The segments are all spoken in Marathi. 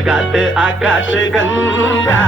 स्वर्गात आकाश गंगा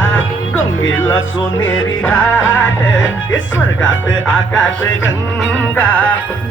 गंगेला सोनेरी घाट. स्वर्गात आकाश गंगा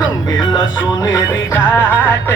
गंगेला सोनेरी घाट.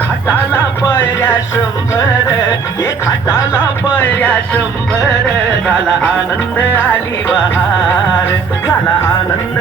खाटाला पायऱ्या शंभर हे खाटाला पायऱ्या शंभर. झाला आनंद आली बहार झाला आनंद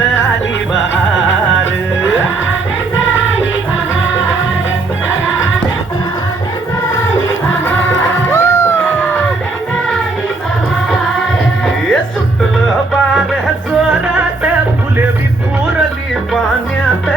पाण्यात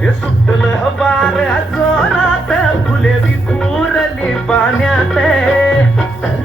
हे सुटलं बाऱ्या जोरात फुले विपुरली पाण्यात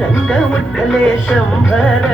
रंग उठले शंभर.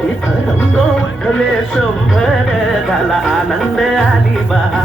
इथं रंग उठले शंभर. झाला आनंद आली बा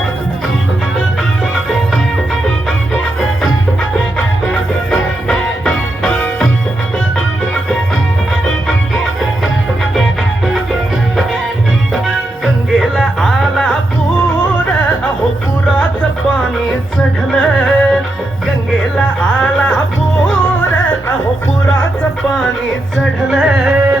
पाणी चढलं. गंगेला आला पूर. अहो पुराचं पाणी चढलं.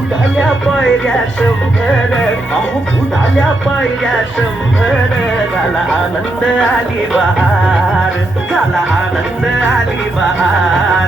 उडाल्या पायऱ्या शंभर. अहो उडाल्या पायऱ्या शंभर. झाला आनंद आली बहार. झाला आनंद आली बहार.